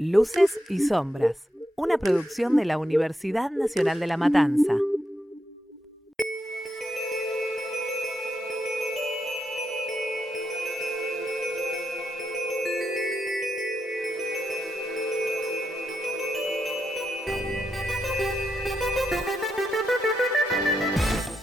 Luces y Sombras, una producción de la Universidad Nacional de La Matanza.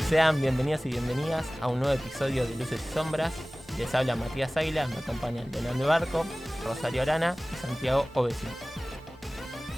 Sean bienvenidos y bienvenidas a un nuevo episodio de Luces y Sombras. Les habla Matías Águila, me acompañan Leonardo Barco, Rosario Arana y Santiago Ovesino.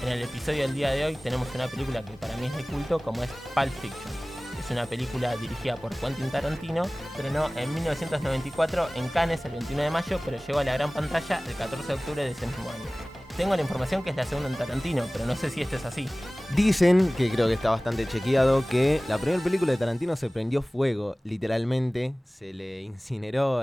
En el episodio del día de hoy tenemos una película que para mí es de culto como es Pulp Fiction. Es una película dirigida por Quentin Tarantino, estrenó en 1994 en Cannes el 21 de mayo, pero llegó a la gran pantalla el 14 de octubre de ese mismo año tengo la información que es la segunda en Tarantino, pero no sé si este es así. Dicen, que creo que está bastante chequeado, que la primera película de Tarantino se prendió fuego, literalmente. Se le incineró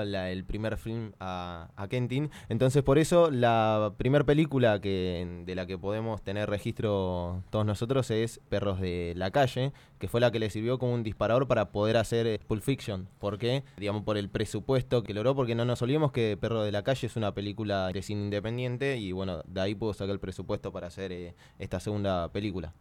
el primer film a, a, Kentin. Entonces, por eso, la primera película que, de la que podemos tener registro todos nosotros es Perros de la Calle, que fue la que le sirvió como un disparador para poder hacer eh, Pulp Fiction. ¿Por qué? Digamos, por el presupuesto que logró, porque no nos olvidemos que Perros de la Calle es una película de cine independiente y bueno, de ahí pudo sacar el presupuesto para hacer eh, esta segunda película.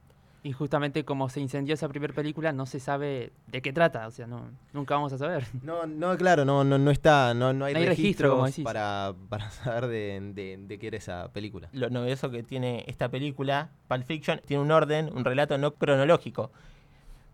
Y justamente como se incendió esa primera película, no se sabe de qué trata, o sea, no, nunca vamos a saber. No, no, claro, no, no, no está, no, no hay, registro para, para saber de, de, qué era esa película. Lo novedoso que tiene esta película, Pulp Fiction, tiene un orden, un relato no cronológico,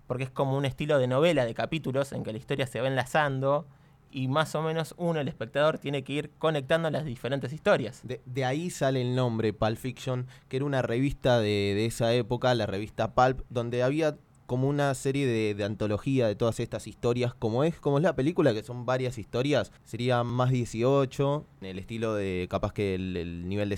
porque es como un estilo de novela, de capítulos, en que la historia se va enlazando y más o menos uno, el espectador, tiene que ir conectando las diferentes historias. De, ahí sale el nombre Pulp Fiction, que era una revista de, de esa época, la revista Pulp, donde había como una serie de, antología de todas estas historias, como es, como es la película, que son varias historias, sería más 18, en el estilo de capaz que el, nivel de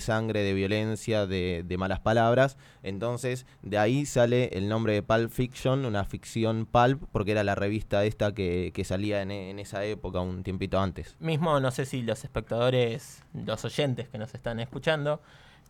sangre, de violencia, de, malas palabras. Entonces, de ahí sale el nombre de Pulp Fiction, una ficción pulp, porque era la revista esta que, salía en, esa época, un tiempito antes. Mismo, no sé si los espectadores, los oyentes que nos están escuchando,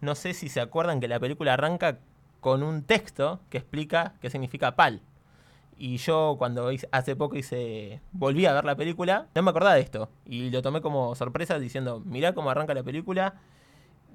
no sé si se acuerdan que la película arranca con un texto que explica qué significa PAL. Y yo cuando hace poco hice, volví a ver la película, no me acordaba de esto. Y lo tomé como sorpresa diciendo, mirá cómo arranca la película,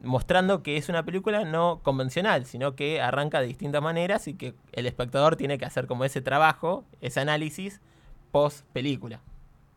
mostrando que es una película no convencional, sino que arranca de distintas maneras y que el espectador tiene que hacer como ese trabajo, ese análisis post película.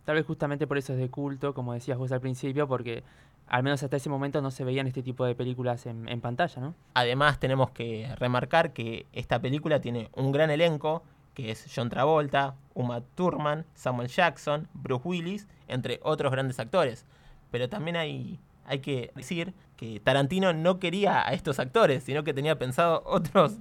Tal vez justamente por eso es de culto, como decías vos al principio, porque al menos hasta ese momento no se veían este tipo de películas en, pantalla, ¿no? Además tenemos que remarcar que esta película tiene un gran elenco, que es John Travolta, Uma Thurman, Samuel Jackson, Bruce Willis, entre otros grandes actores. Pero también hay, hay que decir que Tarantino no quería a estos actores, sino que tenía pensado otros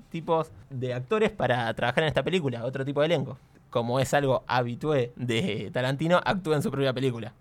tipos de actores para trabajar en esta película, otro tipo de elenco. Como es algo habitué de Tarantino, actúa en su propia película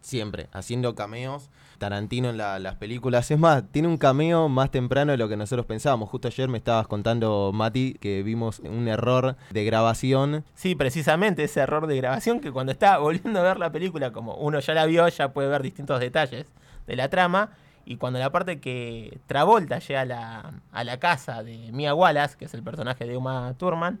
siempre, haciendo cameos. Tarantino en las películas. Es más, tiene un cameo más temprano de lo que nosotros pensábamos. Justo ayer me estabas contando, Mati, que vimos un error de grabación. Sí, precisamente ese error de grabación que cuando estaba volviendo a ver la película, como uno ya la vio, ya puede ver distintos detalles de la trama. Y cuando la parte que Travolta llega a la, a la casa de Mia Wallace, que es el personaje de Uma Thurman,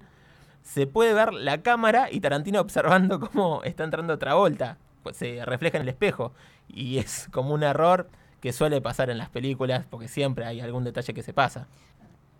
se puede ver la cámara y Tarantino observando cómo está entrando Travolta pues, se refleja en el espejo. Y es como un error que suele pasar en las películas porque siempre hay algún detalle que se pasa.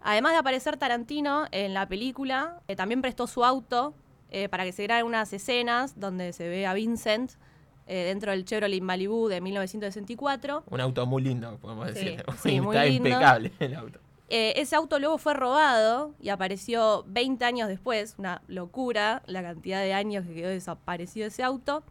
Además de aparecer Tarantino en la película, eh, también prestó su auto eh, para que se graben unas escenas donde se ve a Vincent eh, dentro del Chevrolet Malibu de 1964. Un auto muy lindo, podemos decir. Sí, muy Está impecable el auto. Ese auto luego fue robado y apareció 20 años después, una locura la cantidad de años que quedó desaparecido ese auto.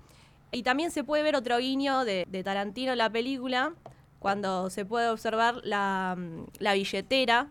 Y también se puede ver otro guiño de, Tarantino en la película, cuando se puede observar la, billetera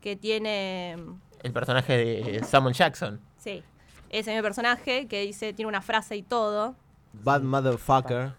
que tiene... El personaje de Samuel Jackson. Sí, ese mismo personaje que dice, tiene una frase y todo. Bad motherfucker.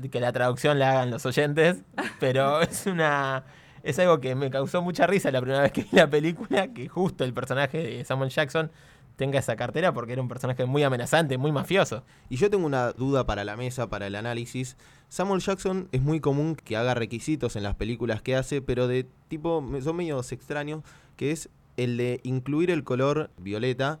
Que la traducción la hagan los oyentes, pero es una... Es algo que me causó mucha risa la primera vez que vi la película, que justo el personaje de Samuel Jackson tenga esa cartera porque era un personaje muy amenazante, muy mafioso. Y yo tengo una duda para la mesa, para el análisis. Samuel Jackson es muy común que haga requisitos en las películas que hace, pero de tipo, son medios extraños, que es el de incluir el color violeta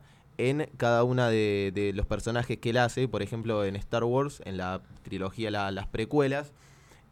en cada una de, los personajes que él hace, por ejemplo en Star Wars, en la trilogía Las Precuelas,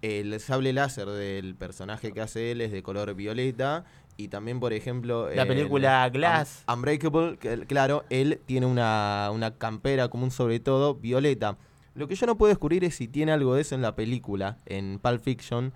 el sable láser del personaje que hace él es de color violeta. Y también, por ejemplo. La el película Glass. Un- Unbreakable, que, claro, él tiene una, una campera como un sobre todo violeta. Lo que yo no puedo descubrir es si tiene algo de eso en la película, en Pulp Fiction,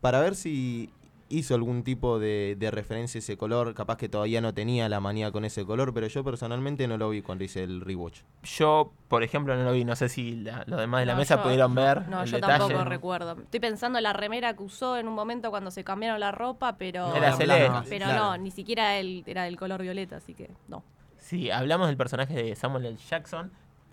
para ver si hizo algún tipo de, de referencia a ese color. Capaz que todavía no tenía la manía con ese color, pero yo personalmente no lo vi cuando hice el rewatch. Yo, por ejemplo, no lo vi. No sé si la- los demás de la No, mesa yo- pudieron ver No, el yo detalle. tampoco recuerdo. Estoy pensando en la remera que usó en un momento cuando se cambiaron la ropa, pero. Era celeste. Pero claro. no, ni siquiera él era del color violeta, así que no. Si hablamos del personaje de Samuel L. Jackson,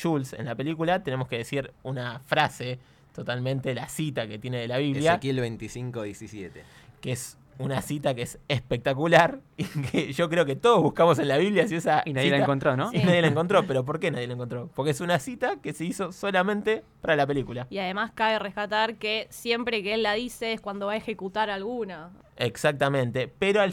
Jules en la película, tenemos que decir una frase totalmente la cita que tiene de la Biblia, Ezequiel 25-17. Que es una cita que es espectacular y que yo creo que todos buscamos en la Biblia si esa Y nadie la encontró, ¿no? Y nadie la encontró, pero ¿por qué nadie la encontró? Porque es una cita que se hizo solamente para la película. Y además cabe rescatar que siempre que él la dice es cuando va a ejecutar alguna. Exactamente, pero al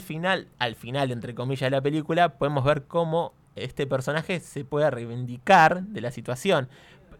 final, al final, entre comillas, de la película, podemos ver cómo este personaje se puede reivindicar de la situación.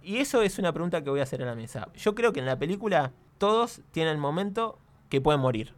Y eso es una pregunta que voy a hacer a la mesa. Yo creo que en la película todos tienen el momento que pueden morir.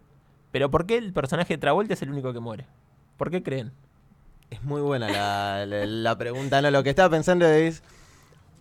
Pero ¿por qué el personaje de Travolta es el único que muere? ¿Por qué creen? Es muy buena la, la- la pregunta. No, lo que estaba pensando es.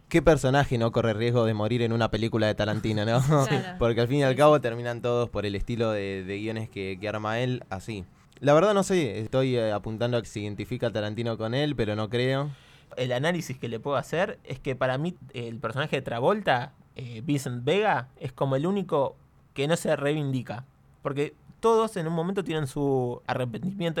¿Qué personaje no corre riesgo de morir en una película de Tarantino, no? Claro. Porque al fin y al cabo terminan todos por el estilo de, de guiones que, que arma él, así. La verdad no sé, estoy eh, apuntando a que se identifica a Tarantino con él, pero no creo. El análisis que le puedo hacer es que para mí el personaje de Travolta, eh, Vincent Vega, es como el único que no se reivindica. Porque todos en un momento tienen su arrepentimiento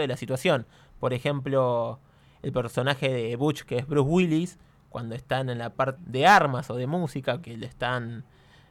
de la situación. Por ejemplo, el personaje de Butch, que es Bruce Willis, cuando están en la parte de armas o de música, que le están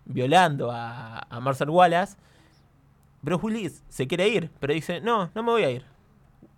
violando a, a Marcel Wallace, Bruce Willis se quiere ir, pero dice, no, no me voy a ir.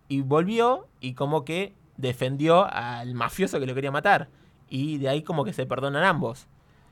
Y volvió y como que defendió al mafioso que lo quería matar. Y de ahí como que se perdonan ambos.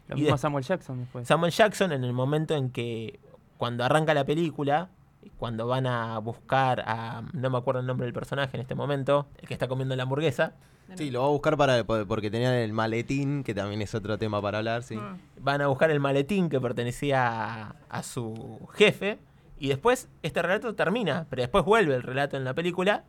Lo Y mismo de- Samuel Jackson después. Samuel Jackson en el momento en que cuando arranca la película, cuando van a buscar a no me acuerdo el nombre del personaje en este momento, el que está comiendo la hamburguesa, Sí, lo voy a buscar para porque tenía el maletín, que también es otro tema para hablar, sí. Mm. van a buscar el maletín que pertenecía a, a su jefe y después este relato termina, pero después vuelve el relato en la película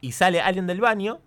y sale alguien del baño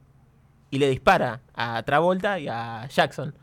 y le dispara a Travolta y a Jackson,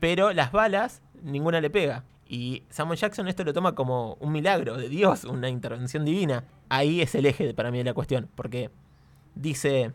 pero las balas ninguna le pega. Y Samuel Jackson esto lo toma como un milagro de Dios, una intervención divina. Ahí es el eje para mí de la cuestión, porque dice,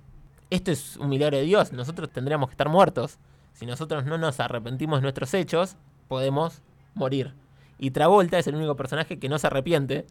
esto es un milagro de Dios, nosotros tendríamos que estar muertos. Si nosotros no nos arrepentimos de nuestros hechos, podemos morir. Y Travolta es el único personaje que no se arrepiente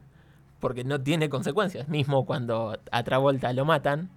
porque no tiene consecuencias. Mismo cuando a Travolta lo matan,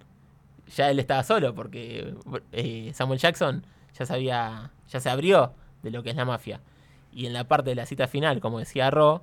ya él estaba solo porque eh, Samuel Jackson ya sabía, ya se abrió de lo que es la mafia. Y en la parte de la cita final, como decía Ro,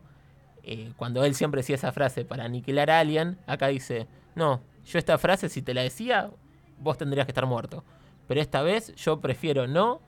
eh, cuando él siempre decía esa frase para aniquilar a alguien, acá dice, no, yo esta frase si te la decía, vos tendrías que estar muerto. Pero esta vez yo prefiero no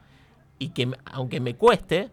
y que aunque me cueste,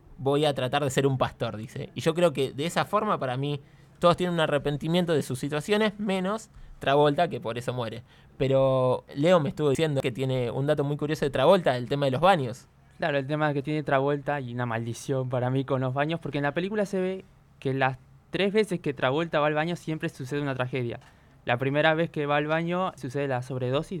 voy a tratar de ser un pastor, dice. Y yo creo que de esa forma para mí todos tienen un arrepentimiento de sus situaciones, menos Travolta, que por eso muere. Pero Leo me estuvo diciendo que tiene un dato muy curioso de Travolta, el tema de los baños. Claro, el tema que tiene Travolta y una maldición para mí con los baños, porque en la película se ve que las tres veces que Travolta va al baño siempre sucede una tragedia. La primera vez que va al baño sucede la sobredosis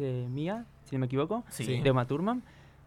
de Mia, si no me equivoco, Sí. de Uma Thurman.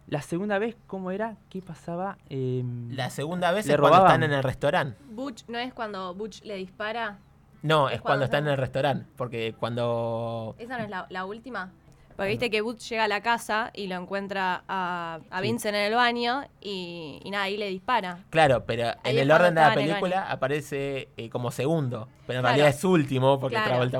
La segunda vez, ¿cómo era? ¿Qué pasaba? Em, La segunda vez es cuando están en el restaurante. Butch, ¿no es cuando Butch le dispara? No, Es es, cuando cuando están en el restaurante. Porque cuando. ¿Esa no es la, la última? Porque viste que Butch llega a la casa y lo encuentra a, a Sí. Vincent en el baño y, y nada, ahí le dispara. Claro, pero Ahí en es el cuando orden de la estaba en el película aparece eh, como segundo. Pero en Claro. realidad es último porque Claro. Travolta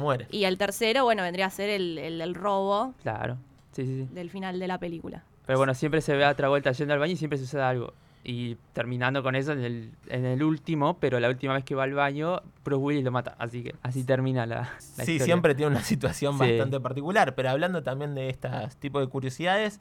muere. Y el tercero, bueno, vendría a ser el, el, el robo Claro, sí, sí, sí. del final de la película. Pero bueno, siempre se ve a Travolta yendo al baño y siempre sucede algo. Y terminando con eso en el, en el último, pero la última vez que va al baño, Bruce Willis lo mata. Así que así termina la, la Sí, historia. siempre tiene una situación Sí. bastante particular. Pero hablando también de este tipo de curiosidades,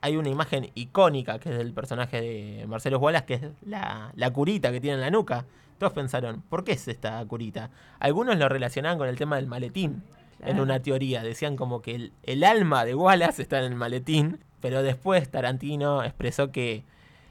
hay una imagen icónica que es del personaje de Marcelo Wallace, que es la, la curita que tiene en la nuca. Todos pensaron, ¿por qué es esta curita? Algunos lo relacionaban con el tema del maletín. En una teoría, decían como que el, el alma de Wallace está en el maletín, pero después Tarantino expresó que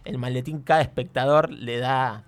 el maletín cada espectador le da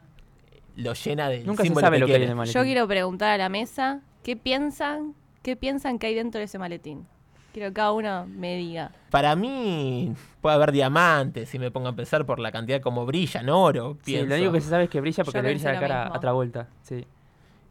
lo llena del Nunca se sabe que lo que hay en el maletín. Yo quiero preguntar a la mesa, ¿qué piensan? ¿Qué piensan que hay dentro de ese maletín? Quiero que cada uno me diga. Para mí puede haber diamantes, si me pongo a pensar por la cantidad como brillan, oro, Sí, lo único que se sabe es que brilla porque Yo le brilla la cara mismo. a otra vuelta. Sí.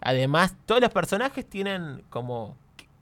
Además, todos los personajes tienen como...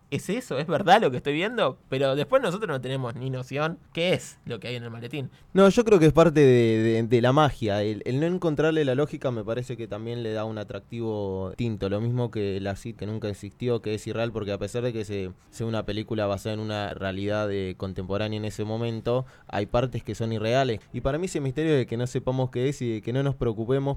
¿Es eso? ¿Es verdad lo que estoy viendo? Pero después nosotros no tenemos ni noción qué es lo que hay en el maletín. No, yo creo que es parte de, de- de la magia. El, no encontrarle la lógica me parece que también le da un atractivo tinto. Lo mismo que la CID que nunca existió, que es irreal, porque a pesar de que se, sea una película basada en una realidad eh, contemporánea en ese momento, hay partes que son irreales. Y para mí ese misterio de que no sepamos qué es y de que no nos preocupemos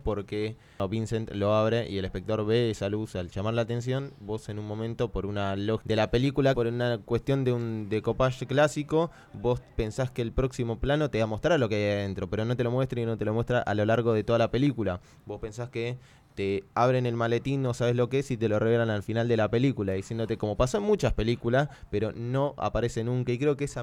porque Vincent lo abre y el espectador ve esa luz al llamar la atención, vos en un momento por una lógica de la película, por una cuestión de un decopage clásico, vos pensás que el próximo plano te va a mostrar lo que hay adentro, pero no te lo muestra y no te lo muestra a lo largo de toda la película. Vos pensás que te abren el maletín, no sabes lo que es y te lo revelan al final de la película, diciéndote como pasó en muchas películas, pero no aparece nunca. Y creo que esa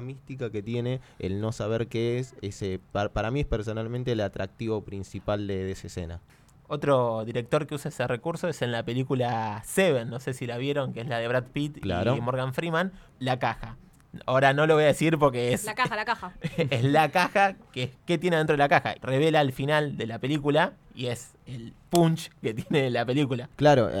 mística que tiene el no saber qué es, ese, pa- para mí es personalmente el atractivo principal de, de esa escena. Otro director que usa ese recurso es en la película Seven, no sé si la vieron, que es la de Brad Pitt Claro. y Morgan Freeman, La Caja. Ahora no lo voy a decir porque es La caja, la caja. es la caja, que es qué tiene dentro de la caja. Revela al final de la película y es el punch que tiene la película. Claro, eh,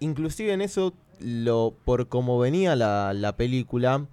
inclusive en eso, lo por como venía la, la película,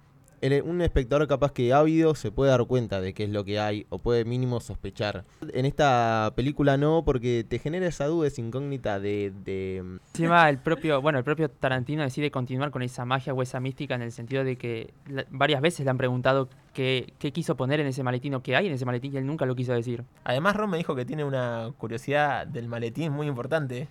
el- un espectador capaz que ávido se puede dar cuenta de qué es lo que hay o puede mínimo sospechar. En esta película no, porque te genera esa duda, esa incógnita de... de Encima el propio, bueno, el propio Tarantino decide continuar con esa magia o esa mística en el sentido de que la- varias veces le han preguntado qué, qué quiso poner en ese maletín o qué hay en ese maletín y él nunca lo quiso decir. Además, Ron me dijo que tiene una curiosidad del maletín muy importante.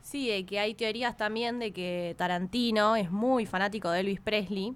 Sí, de que hay teorías también de que Tarantino es muy fanático de Elvis Presley.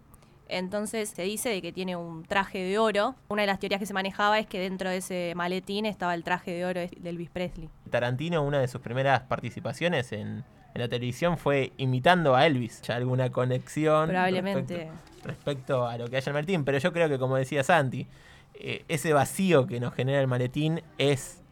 Entonces se dice de que tiene un traje de oro. Una de las teorías que se manejaba es que dentro de ese maletín estaba el traje de oro de Elvis Presley. Tarantino, una de sus primeras participaciones en, en la televisión fue imitando a Elvis. Ya alguna conexión Probablemente. respecto, respecto a lo que hay en el maletín. Pero yo creo que, como decía Santi, eh, ese vacío que nos genera el maletín es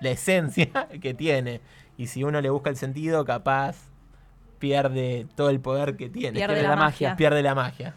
la esencia que tiene. Y si uno le busca el sentido, capaz pierde todo el poder que tiene. Pierde Pierde la, la magia. magia. pierde la magia.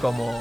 Como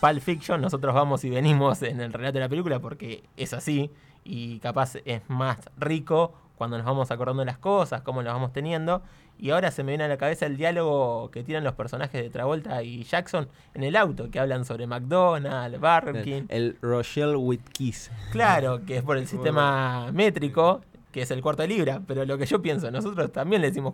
Pulp Fiction, nosotros vamos y venimos en el relato de la película porque es así y capaz es más rico cuando nos vamos acordando de las cosas, cómo las vamos teniendo. Y ahora se me viene a la cabeza el diálogo que tienen los personajes de Travolta y Jackson en el auto, que hablan sobre McDonald's, Burger King. el Rochelle with Kiss. Claro, que es por el sistema métrico, que es el cuarto de libra. Pero lo que yo pienso, nosotros también le decimos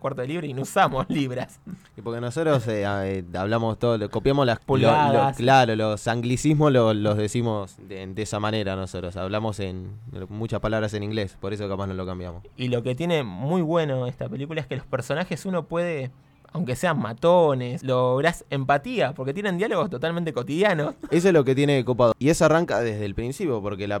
cuarto de libra y no usamos libras. Y porque nosotros eh, eh, hablamos todo, copiamos las Pulgadas. lo- lo- claro, los anglicismos lo- los decimos de, de esa manera nosotros. Hablamos en muchas palabras en inglés, por eso capaz no lo cambiamos. Y lo que tiene muy bueno esta película es que los personajes uno puede, aunque sean matones, lográs empatía, porque tienen diálogos totalmente cotidianos. Eso es lo que tiene copado. Y eso arranca desde el principio, porque la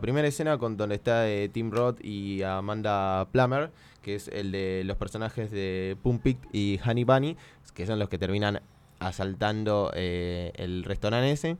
primera escena con donde está eh, Tim Roth y Amanda Plummer, que es el de los personajes de Pumpik y Honey Bunny, que son los que terminan asaltando eh, el restaurante ese,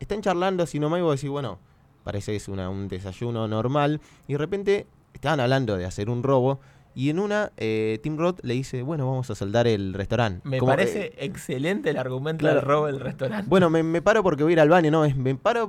están charlando así nomás y vos decís, bueno, parece que es una- un desayuno normal, y de repente estaban hablando de hacer un robo, y en una, eh, Tim Roth le dice, bueno, vamos a saldar el restaurante. Me Como, parece eh, excelente el argumento claro. del robo del restaurante. bueno, me, me paro porque voy a ir al baño, no, es, me paro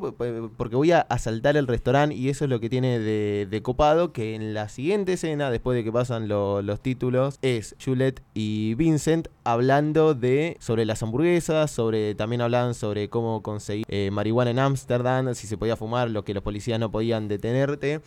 porque voy a asaltar el restaurante y eso es lo que tiene de, de copado, que en la siguiente escena, después de que pasan lo- los títulos, es Juliet y Vincent hablando de sobre las hamburguesas, sobre también hablaban sobre cómo conseguir eh, marihuana en Ámsterdam, si se podía fumar, lo que los policías no podían detenerte.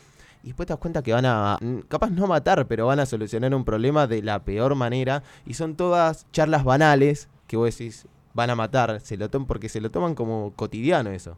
Y después te das cuenta que van a, mm, capaz no matar, pero van a solucionar un problema de la peor manera. Y son todas charlas banales que vos decís, van a matar, se lo toman porque se lo toman como cotidiano eso.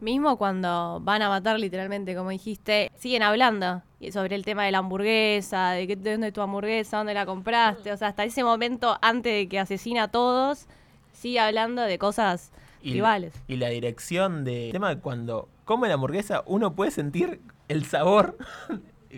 Mismo cuando van a matar literalmente, como dijiste, siguen hablando sobre el tema de la hamburguesa, de, qué, de dónde es tu hamburguesa, dónde la compraste. O sea, hasta ese momento, antes de que asesina a todos, sigue hablando de cosas Y- rivales. Y la dirección de el tema de cuando come la hamburguesa, uno puede sentir el sabor.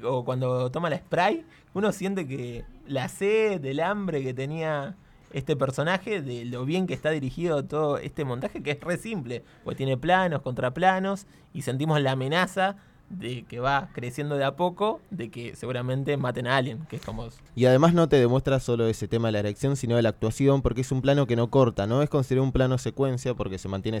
o cuando toma la spray, uno siente que la sed, el hambre que tenía este personaje, de lo bien que está dirigido todo este montaje, que es re simple, porque tiene planos, contraplanos, y sentimos la amenaza de que va creciendo de a poco, de que seguramente maten a alguien, que es como... Y además no te demuestra solo ese tema de la erección, sino de la actuación, porque es un plano que no corta, no es considerado un plano secuencia, porque se mantiene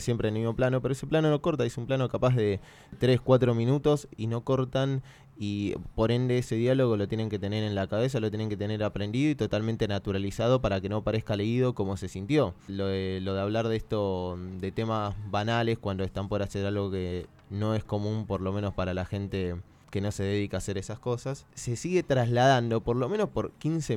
siempre en el mismo plano, pero ese plano no corta, es un plano capaz de 3, 4 minutos y no cortan y por ende ese diálogo lo tienen que tener en la cabeza, lo tienen que tener aprendido y totalmente naturalizado para que no parezca leído como se sintió. Lo de, lo de hablar de esto, de temas banales cuando están por hacer algo que no es común, por lo menos para la gente que no se dedica a hacer esas cosas, se sigue trasladando por lo menos por 15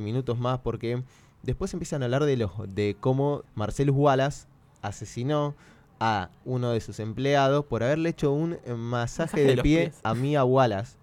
minutos más porque después empiezan a hablar de, los, de cómo Marcellus Wallace asesinó a uno de sus empleados por haberle hecho un masaje, Masaje de, de pie pies. a Mia Wallace.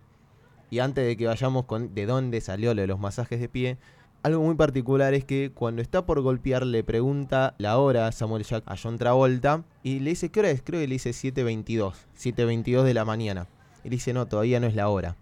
Y antes de que vayamos con de dónde salió lo de los masajes de pie, algo muy particular es que cuando está por golpear le pregunta la hora Samuel Jack a John Travolta y le dice, ¿qué hora es? Creo que le dice 7.22, 7.22 de la mañana. Y le dice, no, todavía no es la hora.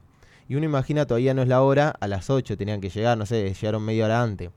Y uno imagina, todavía no es la hora, a las 8 tenían que llegar, no sé, llegaron media hora antes.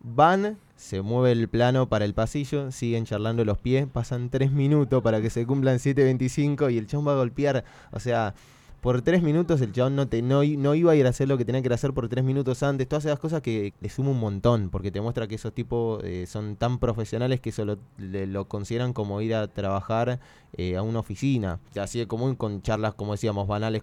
Van, se mueve el plano para el pasillo, siguen charlando los pies, pasan 3 minutos para que se cumplan 7.25 y el chabón va a golpear, o sea, por 3 minutos el chabón no, te, no, no iba a ir a hacer lo que tenía que hacer por 3 minutos antes, todas esas cosas que le suma un montón, porque te muestra que esos tipos eh, son tan profesionales que eso lo, le- lo consideran como ir a trabajar eh, a una oficina, así de común con charlas, como decíamos, banales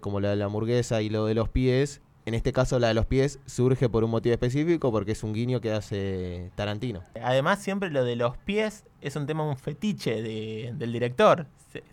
como la de la hamburguesa y lo de los pies. En este caso, la de los pies surge por un motivo específico porque es un guiño que hace Tarantino. Además, siempre lo de los pies es un tema, un fetiche de- del director.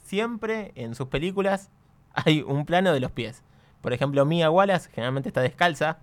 Siempre en sus películas hay un plano de los pies. Por ejemplo, Mia Wallace generalmente está descalza.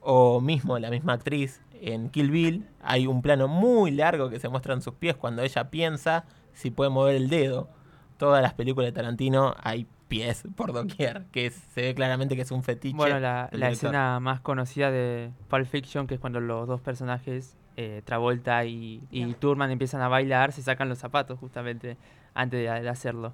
O mismo la misma actriz en Kill Bill. Hay un plano muy largo que se muestran sus pies cuando ella piensa si puede mover el dedo. Todas las películas de Tarantino hay pies por doquier. Que es- se ve claramente que es un fetiche. Bueno, la, escena más conocida de Pulp Fiction, que es cuando los dos personajes, eh, Travolta y, y Turman, empiezan a bailar, se sacan los zapatos justamente antes de, de hacerlo.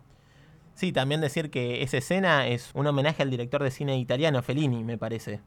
Sí, también decir que esa escena es un homenaje al director de cine italiano Fellini, me parece,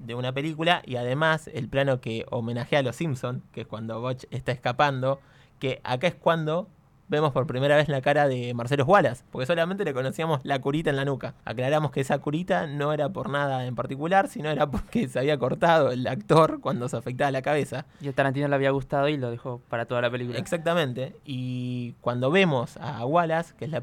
de una película. Y además el plano que homenajea a los Simpson, que es cuando Botch está escapando, que acá es cuando vemos por primera vez la cara de Marcelo Wallace, porque solamente le conocíamos la curita en la nuca. Aclaramos que esa curita no era por nada en particular, sino era porque se había cortado el actor cuando se afectaba la cabeza. Y a Tarantino le había gustado y lo dejó para toda la película. Exactamente. Y cuando vemos a Wallace, que es la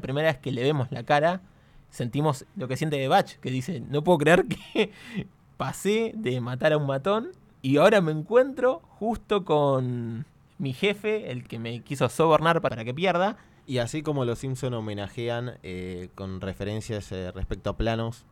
primera vez que le vemos la cara, sentimos lo que siente de Batch, que dice, no puedo creer que pasé de matar a un matón y ahora me encuentro justo con mi jefe, el que me quiso sobornar para que pierda. Y así como los Simpson homenajean eh, con referencias eh, respecto a planos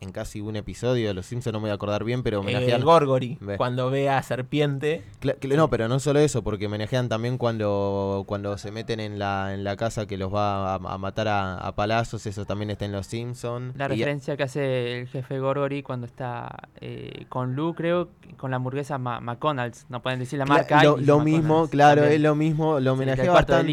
en casi un episodio de los Simpson, no me voy a acordar bien, pero Eh, homenajean... el Gorgory, Ve. cuando ve a Serpiente. Cla- no, pero no solo eso, porque homenajean también cuando, cuando se meten en la, en la casa que los va a, a matar a, a palazos, eso también está en los Simpson. La Y- referencia que hace el jefe Gorgory cuando está eh, con Lou, creo, con la hamburguesa Ma- McDonald's. No pueden decir la Cla- marca. lo, mismo, claro, también. es lo mismo, lo Sí, homenajea de bastante.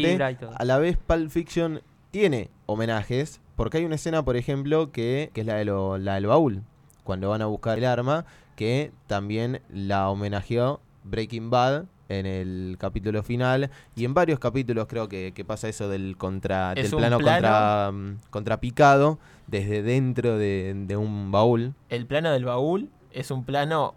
libra y todo. A la vez Pulp Fiction tiene homenajes, porque hay una escena, por ejemplo, que, que es la, de lo- la del baúl, cuando van a buscar el arma, que también la homenajeó Breaking Bad en el capítulo final y en varios capítulos creo que, que pasa eso del contra Es del plano, plano- contra mm, contrapicado desde dentro de, de un baúl. El plano del baúl es un plano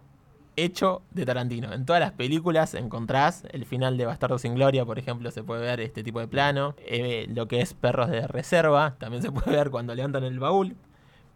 hecho de Tarantino. En todas las películas encontrás el final de Bastardo sin Gloria, por ejemplo, se puede ver este tipo de plano. Eh, lo que es Perros de Reserva también se puede ver cuando levantan el baúl.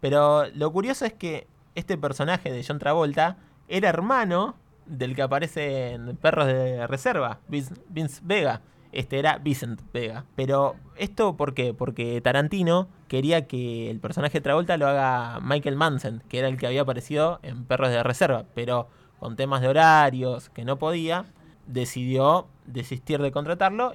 Pero lo curioso es que este personaje de John Travolta era hermano del que aparece en Perros de Reserva, Vince, Vega. Este era Vincent Vega. Pero esto ¿por qué? Porque Tarantino quería que el personaje de Travolta lo haga Michael Manson, que era el que había aparecido en Perros de Reserva. Pero con temas de horarios que no podía, decidió desistir de contratarlo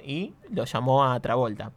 y lo llamó a Travolta.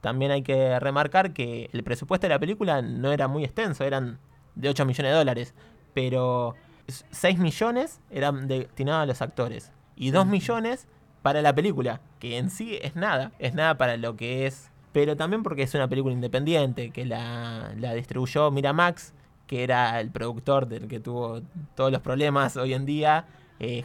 También hay que remarcar que el presupuesto de la película no era muy extenso, eran de 8 millones de dólares, pero 6 millones eran destinados a los actores y 2 millones para la película, que en sí es nada, es nada para lo que es, pero también porque es una película independiente, que la, la distribuyó Miramax, que era el productor del que tuvo todos los problemas hoy en día, eh,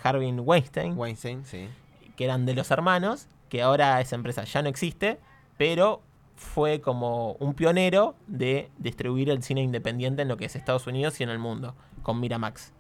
Harvey Weinstein, Weinstein, sí. que eran de los hermanos, que ahora esa empresa ya no existe, pero fue como un pionero de distribuir el cine independiente en lo que es Estados Unidos y en el mundo, con Miramax.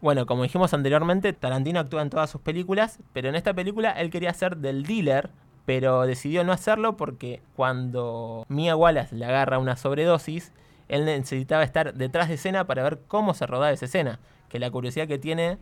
Bueno, como dijimos anteriormente, Tarantino actúa en todas sus películas, pero en esta película él quería ser del dealer, pero decidió no hacerlo porque cuando Mia Wallace le agarra una sobredosis, él necesitaba estar detrás de escena para ver cómo se rodaba esa escena. Que la curiosidad que tiene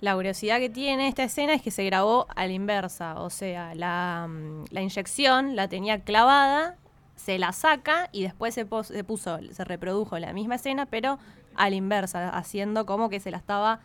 La curiosidad que tiene esta escena es que se grabó a la inversa, o sea, la, mm, la inyección la tenía clavada, se la saca y después se, pos- se puso, se reprodujo la misma escena, pero a la inversa, haciendo como que se la estaba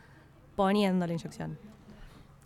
poniendo la inyección.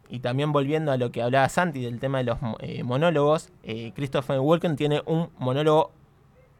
Y también volviendo a lo que hablaba Santi del tema de los eh, monólogos, eh, Christopher Walken tiene un monólogo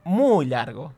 muy largo,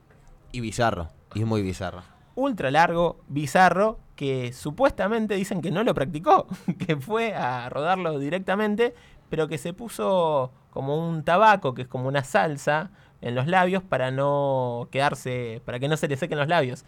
Y bizarro. Y muy bizarro. ultra largo, bizarro, que supuestamente dicen que no lo practicó, que fue a rodarlo directamente, pero que se puso como un tabaco, que es como una salsa, en los labios para no quedarse, para que no se le sequen los labios.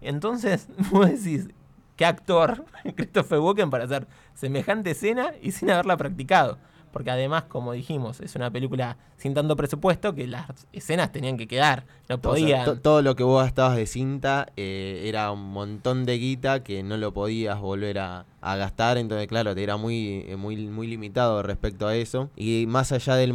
Entonces, vos decís, qué actor Christopher Walken para hacer semejante escena y sin haberla practicado. Porque además, como dijimos, es una película sin tanto presupuesto que las escenas tenían que quedar. No O sea, podían. to- todo lo que vos gastabas de cinta eh, era un montón de guita que no lo podías volver a, a gastar. Entonces, claro, te era muy, eh, muy, muy limitado respecto a eso. Y más allá del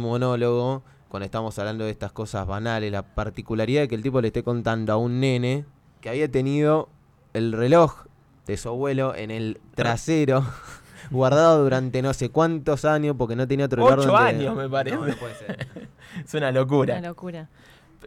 monólogo, cuando estamos hablando de estas cosas banales, la particularidad de que el tipo le esté contando a un nene que había tenido el reloj de su abuelo en el trasero. Guardado durante no sé cuántos años porque no tenía otro lugar Ocho donde- años, me parece. No, no puede ser. es una locura. Una locura.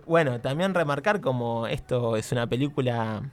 Bueno, también remarcar como esto es una película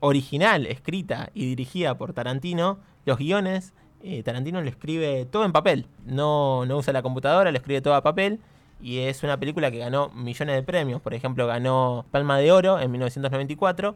original, escrita y dirigida por Tarantino, los guiones, eh, Tarantino lo escribe todo en papel, no, no usa la computadora, lo escribe todo a papel y es una película que ganó millones de premios, por ejemplo ganó Palma de Oro en 1994,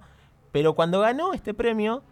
pero cuando ganó este premio,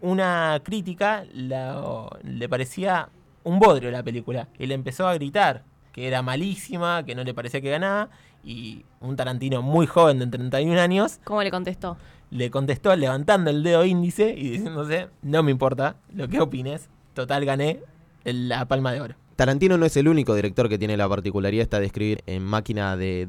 una crítica la- le parecía un bodrio la película y le empezó a gritar que era malísima, que no le parecía que ganaba y un Tarantino muy joven de 31 años ¿Cómo le contestó? le contestó levantando el dedo índice y diciéndose, no me importa lo que opines, total gané la palma de oro. Tarantino no es el único director que tiene la particularidad esta de escribir en máquina de,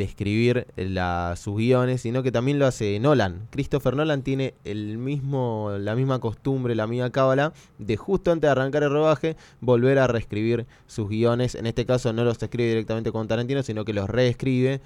escribir la- sus guiones, sino que también lo hace Nolan. Christopher Nolan tiene la misma costumbre, la misma cábala de justo antes de arrancar el rodaje volver a reescribir sus guiones. En este caso no los escribe directamente con Tarantino, sino que los reescribe.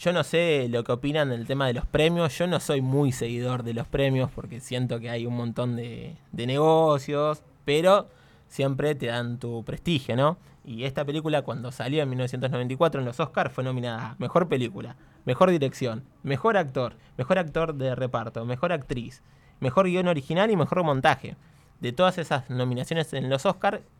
Yo no sé lo que opinan del tema de los premios, yo no soy muy seguidor de los premios porque siento que hay un montón de negocios, pero siempre te dan tu prestigio, ¿no? Y esta película cuando salió en 1994 en los Oscars fue nominada a Mejor Película, Mejor Dirección, Mejor Actor, Mejor Actor de Reparto, Mejor Actriz, Mejor Guión Original y Mejor Montaje. De todas esas nominaciones en los Oscars,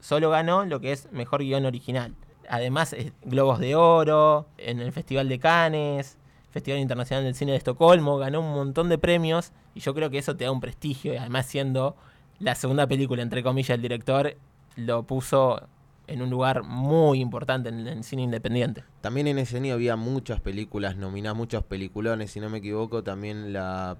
solo ganó lo que es Mejor Guión Original. Además, eh, Globos de Oro, en el Festival de Cannes, Festival Internacional del Cine de Estocolmo, ganó un montón de premios y yo creo que eso te da un prestigio y además siendo la segunda película, entre comillas, el director lo puso en un lugar muy importante en el cine independiente. También en ese año había muchas películas nominadas, muchos peliculones, si no me equivoco, también la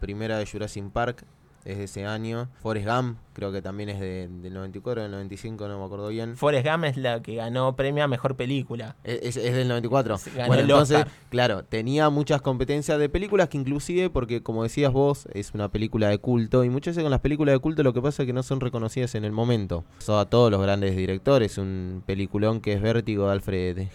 primera de Jurassic Park es de ese año. Forrest Gump creo que también es de, del 94, del 95, no me acuerdo bien. Forrest Gump es la que ganó premio a Mejor Película. Es, es del 94. Sí, ganó Bueno, entonces, Oscar. claro, tenía muchas competencias de películas que inclusive, porque como decías vos, es una película de culto y muchas veces con las películas de culto lo que pasa es que no son reconocidas en el momento. Son a todos los grandes directores, un peliculón que es Vértigo de Alfred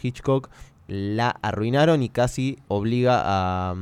Hitchcock, la arruinaron y casi obliga a...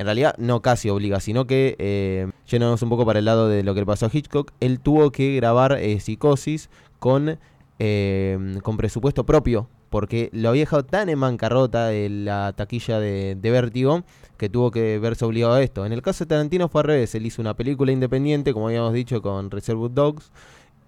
En realidad, no casi obliga, sino que, eh, un poco para el lado de lo que le pasó a Hitchcock, él tuvo que grabar eh, Psicosis con, eh, con presupuesto propio, porque lo había dejado tan en bancarrota de la taquilla de, de Vértigo que tuvo que verse obligado a esto. En el caso de Tarantino fue al revés, él hizo una película independiente, como habíamos dicho, con Reservoir Dogs,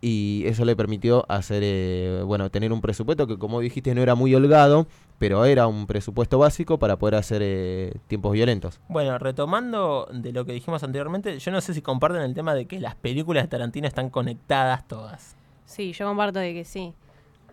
y eso le permitió hacer, eh, bueno, tener un presupuesto que como dijiste no era muy holgado, pero era un presupuesto básico para poder hacer eh, tiempos violentos. Bueno, retomando de lo que dijimos anteriormente, yo no sé si comparten el tema de que las películas de Tarantino están conectadas todas. Sí, yo comparto de que sí.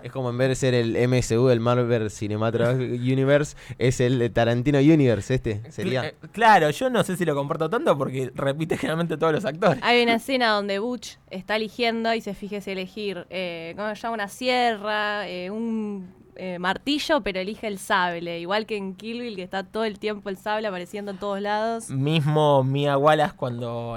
Es como en vez de ser el MSU, el Marvel Cinematographic Universe, es el Tarantino Universe, este sería. Cl- eh, Claro, yo no sé si lo comparto tanto porque repite generalmente todos los actores. Hay una escena donde Butch está eligiendo y se fíjese elegir, eh, ¿cómo se llama? Una sierra, eh, un, eh, martillo, pero elige el sable. Igual que en Kill Bill, que está todo el tiempo el sable apareciendo en todos lados. Mismo Mia Wallace cuando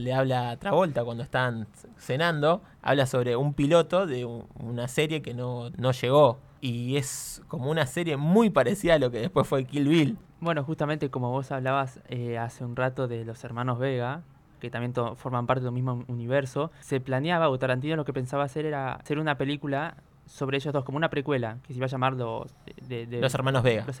le habla a Travolta, cuando están cenando, habla sobre un piloto de un- una serie que no, no llegó. Y es como una serie muy parecida a lo que después fue Kill Bill. Bueno, justamente como vos hablabas eh, hace un rato de los hermanos Vega, que también forman parte del mismo universo, se planeaba, o Tarantino lo que pensaba hacer era hacer una película sobre ellos dos, como una precuela, que se iba a llamar Los, de- de- Los hermanos Vega. Los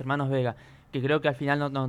hermanos Vega, que creo que al final no, no,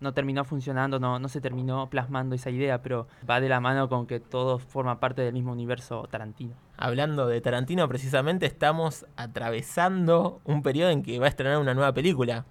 no terminó funcionando, no, no se terminó plasmando esa idea, pero va de la mano con que todos forman parte del mismo universo Tarantino. Hablando de Tarantino, precisamente estamos atravesando un periodo en que va a estrenar una nueva película.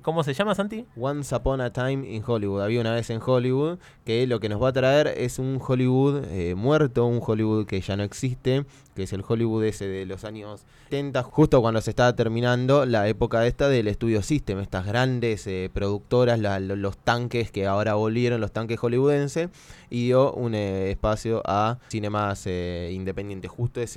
¿Cómo se llama, Santi? Once Upon a Time in Hollywood. Había una vez en Hollywood que lo que nos va a traer es un Hollywood eh, muerto, un Hollywood que ya no existe, que es el Hollywood ese de los años 70, justo cuando se estaba terminando la época esta del Studio System, estas grandes eh, productoras, los tanques que ahora volvieron, los tanques hollywoodenses, y dio un eh, espacio a cine más eh, independiente. Justo es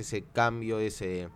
ese cambio, ese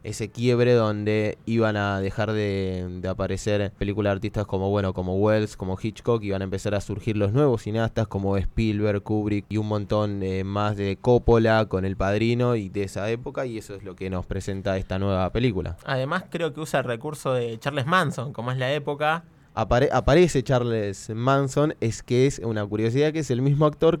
ese quiebre donde iban a dejar de, aparecer películas de artistas como bueno como Wells, como Hitchcock, iban a empezar a surgir los nuevos cineastas como Spielberg, Kubrick y un montón eh, más de Coppola con El Padrino y de esa época y eso es lo que nos presenta esta nueva película. Además, creo que usa el recurso de Charles Manson, como es la época. Apare- aparece Charles Manson, es que es una curiosidad que es el mismo actor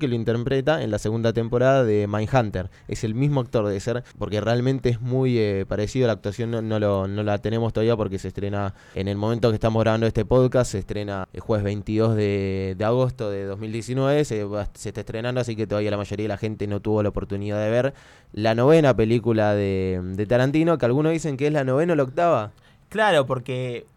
que lo interpreta en la segunda temporada de Mindhunter. Es el mismo actor de ser, porque realmente es muy eh, parecido. La actuación no, no lo, no la tenemos todavía porque se estrena en el momento que estamos grabando este podcast. Se estrena el jueves 22 de, de agosto de 2019. Se, se está estrenando, así que todavía la mayoría de la gente no tuvo la oportunidad de ver la novena película de Tarantino, que algunos dicen que es la novena o la octava. Claro, porque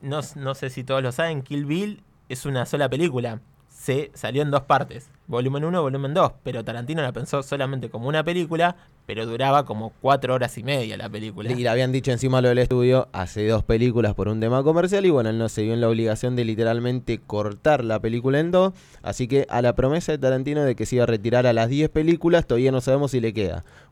no, no sé si todos lo saben, Kill Bill es una sola película. Se salió en dos partes, volumen 1 volumen 2, pero Tarantino la pensó solamente como una película, pero duraba como cuatro horas y media la película. Y le habían dicho encima lo del estudio hace dos películas por un tema comercial y bueno, él no se vio en la obligación de literalmente cortar la película en dos. Así que a la promesa de Tarantino de que se iba a retirar a las 10 películas, todavía no sabemos si le queda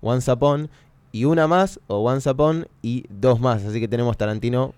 Once Upon y una más o Once Upon y dos más. Así que tenemos Tarantino.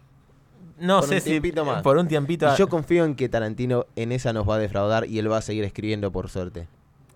No por sé un si tiempito más. por un tiempito. Y yo confío en que Tarantino en esa nos va a defraudar y él va a seguir escribiendo por suerte.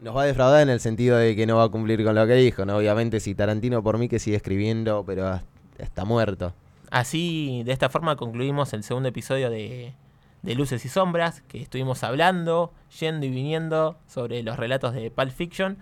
Nos va a defraudar en el sentido de que no va a cumplir con lo que dijo, ¿no? Obviamente si Tarantino por mí que sigue escribiendo, pero está muerto. Así, de esta forma concluimos el segundo episodio de, de Luces y Sombras, que estuvimos hablando, yendo y viniendo sobre los relatos de Pulp Fiction.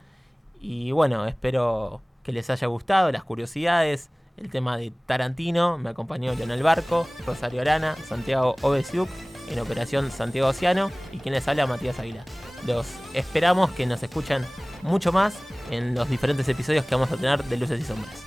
Y bueno, espero que les haya gustado las curiosidades, el tema de Tarantino. Me acompañó Leonel Barco, Rosario Arana, Santiago Obesiuk, en Operación Santiago Oceano y quien les habla Matías Aguilar. Los esperamos que nos escuchan mucho más en los diferentes episodios que vamos a tener de Luces y Sombras.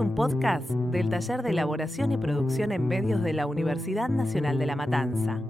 Un podcast del Taller de Elaboración y Producción en Medios de la Universidad Nacional de La Matanza.